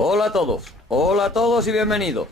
Hola a todos, hola a todos y bienvenidos.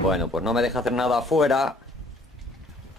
Bueno, pues no me deja hacer nada afuera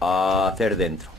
a hacer dentro.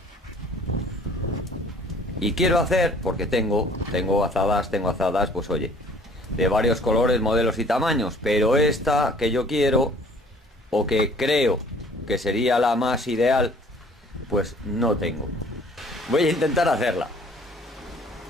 Y quiero hacer, porque tengo, tengo azadas, tengo azadas, pues oye, de varios colores, modelos y tamaños, pero esta que yo quiero, o que creo que sería la más ideal, pues no tengo. Voy a intentar hacerla.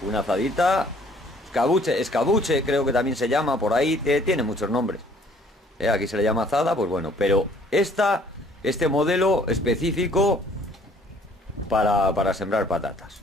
Una azadita, escabuche, escabuche creo que también se llama por ahí, tiene muchos nombres. Eh, aquí se le llama azada, pues bueno, pero esta, este modelo específico para, para sembrar patatas.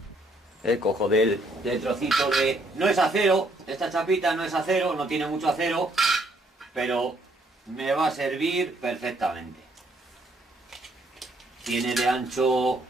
Eh, cojo del, del trocito de... No es acero, esta chapita no es acero, no tiene mucho acero, pero me va a servir perfectamente. Tiene de ancho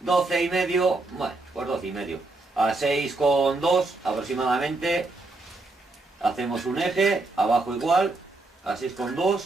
12 y medio, bueno, pues 12 y medio. A 6,2 aproximadamente. Hacemos un eje, abajo igual, a 6,2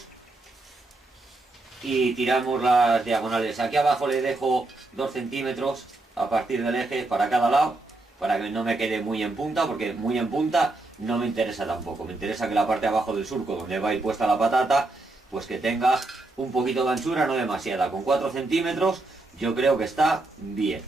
y tiramos las diagonales. Aquí abajo le dejo 2 centímetros a partir del eje para cada lado, para que no me quede muy en punta, porque muy en punta no me interesa tampoco. Me interesa que la parte de abajo del surco, donde va a ir puesta la patata, pues que tenga un poquito de anchura, no demasiada. Con 4 centímetros yo creo que está bien.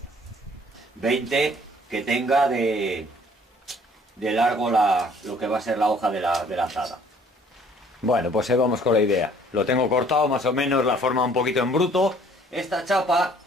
20 que tenga de, de largo la, lo que va a ser la hoja de la, de la azada. Bueno, pues ahí vamos con la idea. Lo tengo cortado más o menos, la forma un poquito en bruto. Esta chapa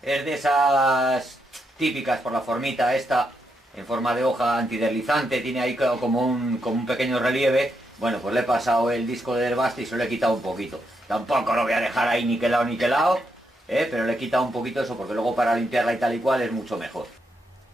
es de esas típicas por la formita esta, en forma de hoja antideslizante, tiene ahí como un, como un pequeño relieve. Bueno, pues le he pasado el disco de derbaste y se lo he quitado un poquito. Tampoco lo voy a dejar ahí niquelado, niquelado, ¿eh? pero le he quitado un poquito eso porque luego para limpiarla y tal y cual es mucho mejor.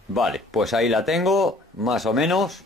Vale, pues ahí la tengo, más o menos.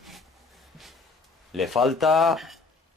Le falta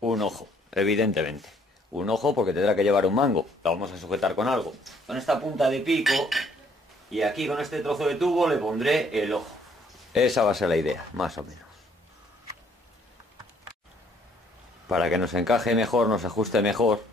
un ojo, evidentemente. Un ojo porque tendrá que llevar un mango. La vamos a sujetar con algo. Con esta punta de pico y aquí con este trozo de tubo le pondré el ojo. Esa va a ser la idea, más o menos. Para que nos encaje mejor, nos ajuste mejor.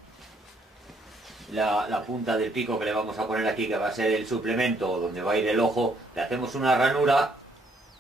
La, punta del pico que le vamos a poner aquí, que va a ser el suplemento donde va a ir el ojo, le hacemos una ranura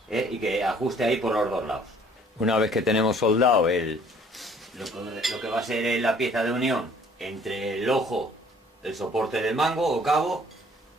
¿eh? y que ajuste ahí por los dos lados. Una vez que tenemos soldado el, lo, que va a ser la pieza de unión entre el ojo, el soporte del mango o cabo,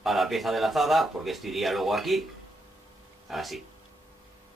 a la pieza de la azada, porque esto iría luego aquí, así.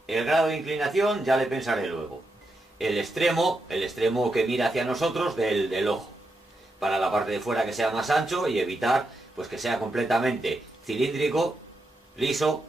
El grado de inclinación ya le pensaré luego. El extremo, el extremo que mira hacia nosotros del, del ojo para la parte de fuera que sea más ancho y evitar pues que sea completamente cilíndrico, liso,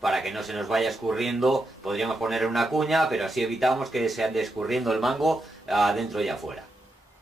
para que no se nos vaya escurriendo, podríamos poner una cuña, pero así evitamos que se ande escurriendo el mango adentro y afuera.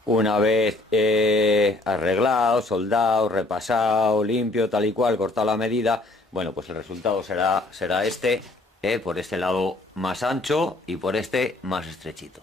Una vez eh, arreglado, soldado, repasado, limpio, tal y cual, cortado la medida, bueno, pues el resultado será, será este, eh, por este lado más ancho y por este más estrechito.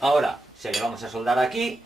Ahora, se le vamos a soldar aquí.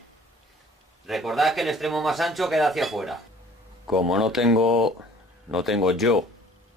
Recordad que el extremo más ancho queda hacia afuera. Como no tengo, no tengo yo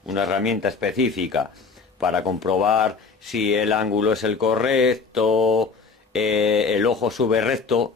una herramienta específica para comprobar si el ángulo es el correcto, eh, el ojo sube recto,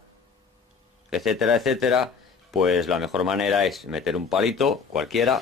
etcétera, etcétera, pues la mejor manera es meter un palito, cualquiera,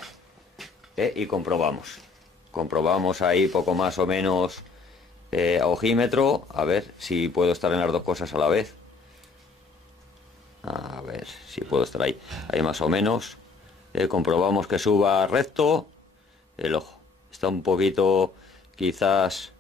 eh, y comprobamos. Comprobamos ahí poco más o menos eh, a ojímetro, a ver si puedo estar en las dos cosas a la vez. A ver si puedo estar ahí, ahí más o menos. Eh, comprobamos que suba recto el ojo. Está un poquito quizás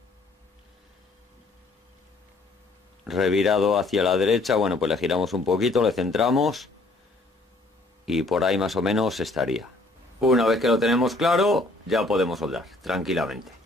revirado hacia la derecha. Bueno, pues le giramos un poquito, le centramos y por ahí más o menos estaría. Una vez que lo tenemos claro, ya podemos soldar tranquilamente.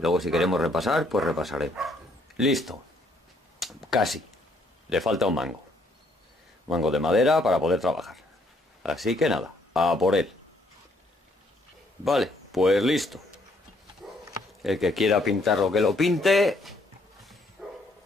Luego si queremos repasar, pues repasaremos. Listo. Casi. Le falta un mango. mango de madera para poder trabajar. Así que nada, a por él. Vale, pues listo. El que quiera pintarlo que lo pinte.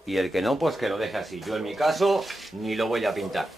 Y el que no, pues que lo deje así. Yo en mi caso, ni lo voy a pintar.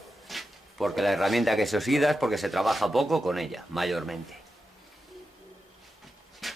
Porque la herramienta que se oxida es porque se trabaja poco con ella, mayormente.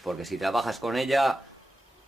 Porque si trabajas con ella,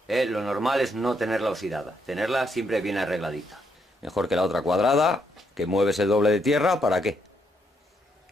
eh, lo normal es no tenerla oxidada, tenerla siempre bien arregladita. Mejor que la otra cuadrada, que mueves el doble de tierra, ¿para qué?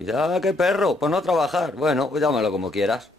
Y ah, qué perro, pues no trabajar. Bueno, llámalo como quieras.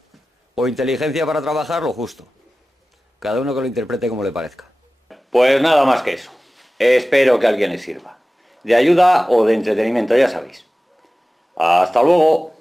O inteligencia para trabajar, lo justo. Cada uno que lo interprete como le parezca. Pues nada más que eso. Espero que a alguien le sirva. De ayuda o de entretenimiento, ya sabéis. Hasta luego.